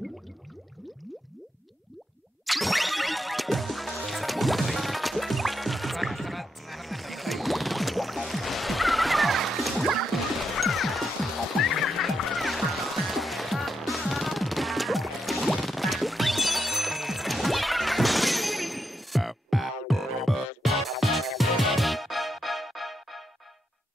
Mm-hmm.